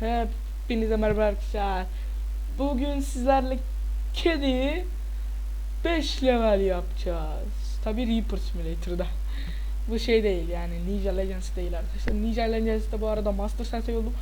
Hepinize merhaba arkadaşlar. Bugün sizlerle kediyi 5 level yapacağız. Tabi Reaper Simulator'da. bu şey değil yani Ninja Legends değil arkadaşlar. Ninja Legends'te bu arada Master Sensei oldum.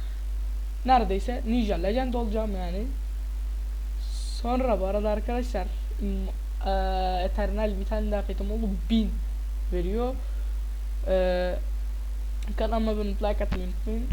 Neredeyse Ninja Legend olacağım yani. Sonra bu arada arkadaşlar eee, Eternal bir tane oldu 1000 veriyor. Eee kanalıma abone like atmayı unutmayın.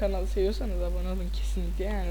Kanalı seviyorsanız abone olun kesinlikle yani.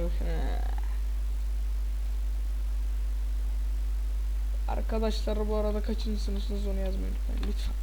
Arkadaşlar bu arada kaçıncı onu yazmayı unutmayın lütfen.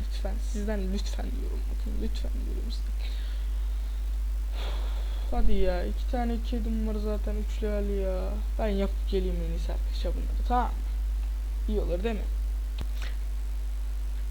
Lütfen sizden lütfen diyorum bakın lütfen diyorum size. Hadi ya iki tane kedim var zaten üç level ya. Ben yapıp geleyim en iyisi arkadaşlar bunları tamam? İyi olur değil mi?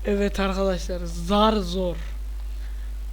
Evet arkadaşlar zar zor.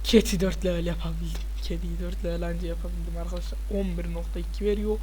Keti 4 level yapabildim. Kediyi 4 level anca yapabildim arkadaşlar. 11.2 veriyor.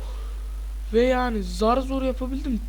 Ve yani zar zor yapabildim.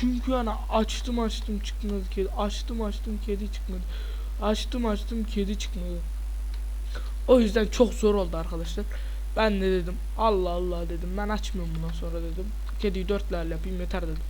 Çünkü yani açtım açtım çıkmadı kedi. Açtım açtım kedi çıkmadı. Açtım açtım kedi çıkmadı. O yüzden çok zor oldu arkadaşlar. Ben de dedim Allah Allah dedim ben açmıyorum bundan sonra dedim. Kediyi 4 level yapayım yeter dedim.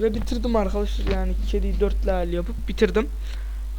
Ve bitirdim arkadaşlar yani kediyi 4 level yapıp bitirdim.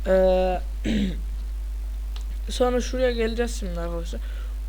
Eee Sonra şuraya geleceğiz şimdi arkadaşlar.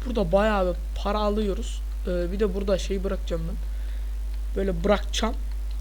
Burada bayağı bir para alıyoruz. Ee, bir de burada şey bırakacağım ben. Böyle bırakacağım.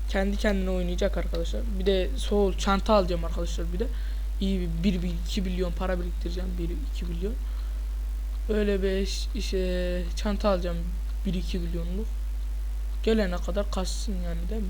Kendi kendine oynayacak arkadaşlar. Bir de sol çanta alacağım arkadaşlar bir de. İyi bir 1 2 milyon para biriktireceğim. 1 2 milyon. Öyle bir iş- işte çanta alacağım 1 2 milyonluk. Gelene kadar kaçsın yani değil mi?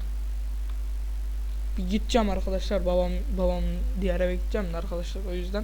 Bir gideceğim arkadaşlar. Babam babam diğer eve gideceğim de arkadaşlar. O yüzden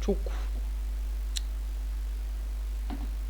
çok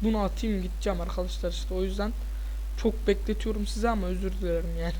bunu atayım gideceğim arkadaşlar işte o yüzden çok bekletiyorum size ama özür dilerim yani.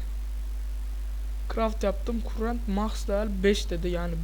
Craft yaptım Kurrent max level 5 dedi yani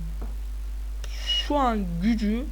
şu an gücü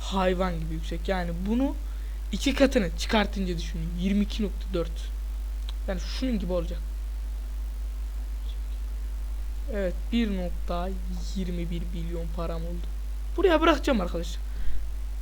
hayvan gibi yüksek yani bunu iki katını çıkartınca düşünün 22.4 yani şunun gibi olacak. Evet 1.21 milyon param oldu. Buraya bırakacağım arkadaşlar.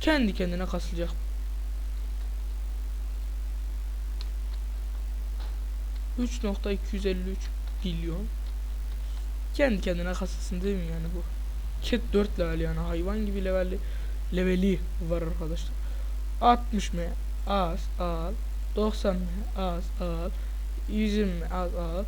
Kendi kendine kasılacak. Üç nokta 253 milyon. Kendi kendine kasasın değil mi yani bu? Cat 4 level yani hayvan gibi leveli leveli var arkadaşlar. 60 mı az al 90 mı az al 120 mi az al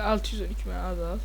612 mi az al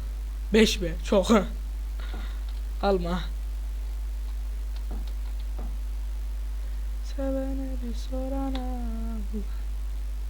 5 be çok alma Sevene bir sorana bu.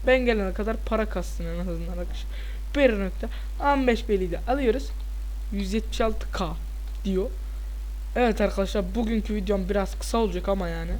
Ben gelene kadar para kastın en azından arkadaşlar. 1 nokta 15 beli de alıyoruz. 176k diyor. Evet arkadaşlar bugünkü videom biraz kısa olacak ama yani.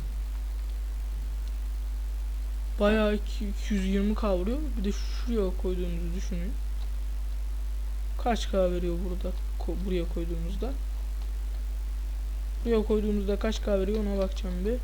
Bayağı iki- 220k vuruyor. Bir de şuraya koyduğunuzu düşünün. Kaç k veriyor burada ko- buraya koyduğumuzda? Buraya koyduğumuzda kaç k veriyor ona bakacağım bir.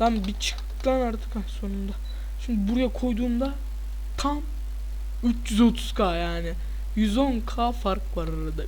Lan bir çık lan artık ha, sonunda. Şimdi buraya koyduğumda tam 330k yani. 110k fark var arada.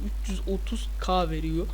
330k veriyor.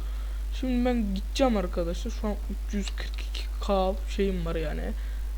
Şimdi ben gideceğim arkadaşlar. Şu an 342k şeyim var yani.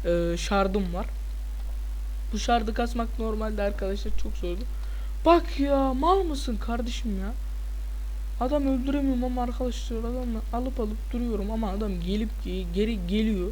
Ee, şardım var. Bu şardı kasmak normalde arkadaşlar çok zordu. Bak ya mal mısın kardeşim ya? Adam öldüremiyorum ama arkadaşlar adamla alıp alıp duruyorum ama adam gelip ge- geri geliyor.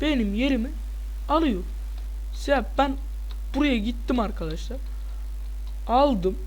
Benim yerimi alıyor. Ya ben buraya gittim arkadaşlar. Aldım.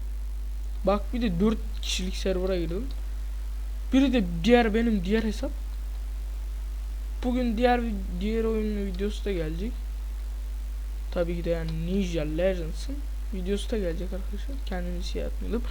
Bak bir de 4 kişilik server'a girdim. Biri de diğer benim diğer hesap. Bugün diğer diğer oyunun videosu da gelecek. Tabii ki de yani Ninja Legends'ın videosu da gelecek arkadaşlar. Kendimi şey yapmadım.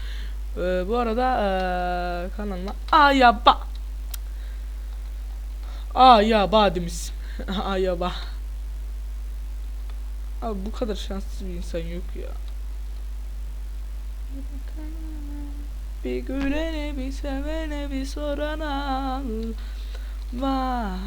Ee, bu arada ee, kanalıma Ayaba Ayaba demiş. Ayaba Abi bu kadar şanssız bir insan yok ya. Bir gülene bir sevene bir sorana Vay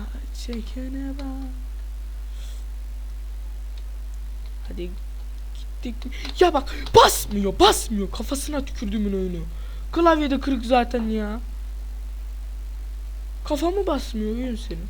çekene bak. Hadi gittik. Ya bak basmıyor basmıyor. Kafasına tükürdüğümün oyunu. Klavyede kırık zaten ya. Kafamı basmıyor oyun senin.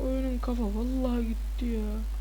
Oyunun kafa vallahi gitti ya.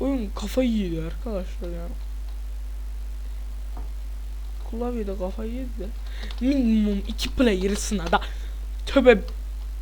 Oyun kafayı yedi arkadaşlar ya. Klavyede kafayı yedi de. Minimum iki player'sına da. Töbe.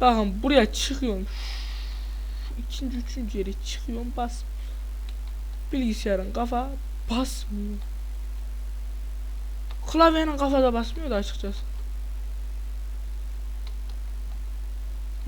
Bakın buraya çıkıyorum. İkinci üçüncü yere çıkıyorum bas. Bilgisayarın kafa basmıyor. Klavyenin kafada basmıyor da açıkçası.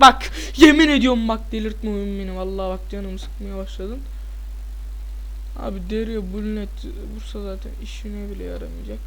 Bak yemin ediyorum bak delirtme oyun beni vallahi bak canımı sıkmaya başladın. Abi deriye bulnet vursa zaten işine bile yaramayacak.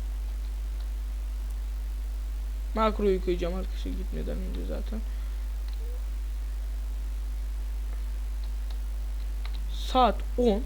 Makroyu koyacağım arkadaşlar gitmeden önce zaten. Saat 10.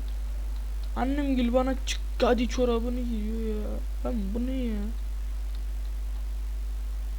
Annem gül bana çık hadi çorabını giyiyor ya. Ben bu ne ya?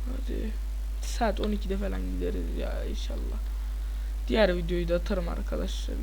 Hadi. Saat 12'de falan gideriz ya inşallah. Diğer videoyu da atarım arkadaşlar.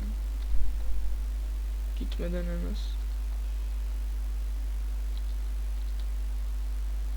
Gitmeden en az.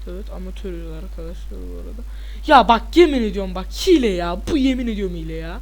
Evet amatörüz arkadaşlar bu arada. Ya bak yemin ediyorum bak hile ya. Bu yemin ediyorum hile ya.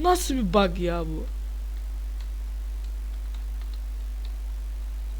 Nasıl bir bug ya bu?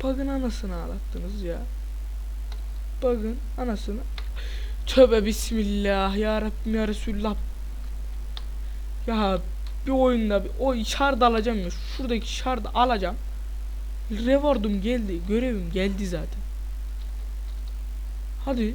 Bug'ın anasını ağlattınız ya. Bug'ın anasını. Tövbe bismillah ya Rabbim ya Resulullah. Ya bir oyunda bir o şard alacağım ya. Şuradaki şardı alacağım. Reward'um geldi. Görevim geldi zaten. Hadi.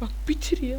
Bak bitir ya.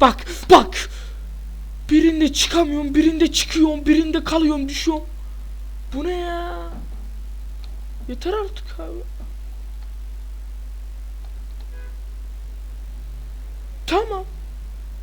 Bak bak. Birinde çıkamıyorum, birinde çıkıyorum, birinde kalıyorum, düşüyorum. Bu ne ya? Yeter artık abi. Tamam.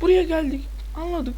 Buraya geldik. Anladık.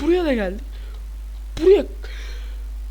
Buraya da geldik. Buraya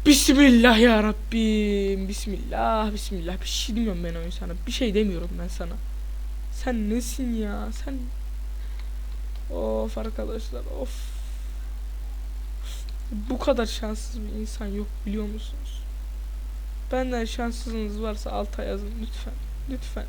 Bismillah ya Rabbim. Bismillah, bismillah. Bir şey demiyorum ben oyun sana. Bir şey demiyorum ben sana. Sen nesin ya? Sen Of arkadaşlar of. Bu kadar şanssız bir insan yok biliyor musunuz? Benden şanssızınız varsa alta yazın lütfen. Lütfen.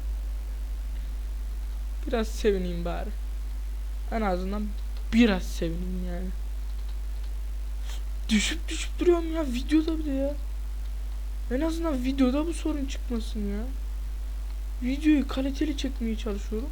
Biraz sevineyim bari. En azından biraz sevineyim yani. Düşüp düşüp duruyorum ya videoda bile ya. En azından videoda bu sorun çıkmasın ya. Videoyu kaliteli çekmeye çalışıyorum.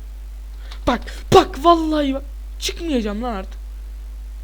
Bak bak vallahi bak. Çıkmayacağım lan artık.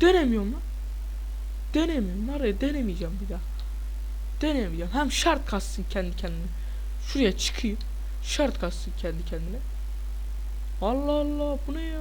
Denemiyorum lan. Denemiyorum var ya denemeyeceğim bir daha. Denemeyeceğim. Hem şart kassın kendi kendine. Şuraya çıkayım. Şart kassın kendi kendine. Allah Allah bu ne ya?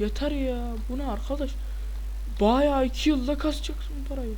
Yeter ya. Bu ne arkadaş? Bayağı iki yılda kasacaksın parayı.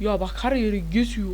Ya bak her yeri geziyor.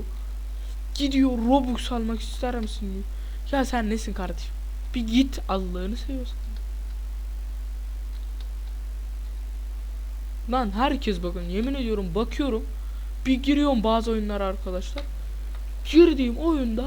Gidiyor Robux almak ister misin diyor. Ya sen nesin kardeşim? Bir git Allah'ını seviyorsan. Lan herkes bakın yemin ediyorum bakıyorum. Bir giriyorum bazı oyunlara arkadaşlar. Girdiğim oyunda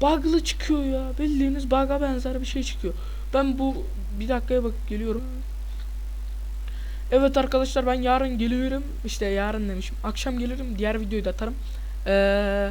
bug'lı çıkıyor ya. Bildiğiniz bug'a benzer bir şey çıkıyor. Ben bu bir dakikaya bakıp geliyorum. Evet arkadaşlar ben yarın geliyorum. İşte yarın demişim. Akşam gelirim. Diğer videoyu da atarım. Ee,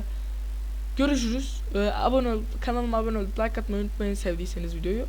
görüşürüz. Ee, abone ol, kanalıma abone olup like atmayı unutmayın sevdiyseniz videoyu.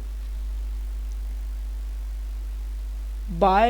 Bye.